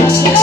Yes, yes.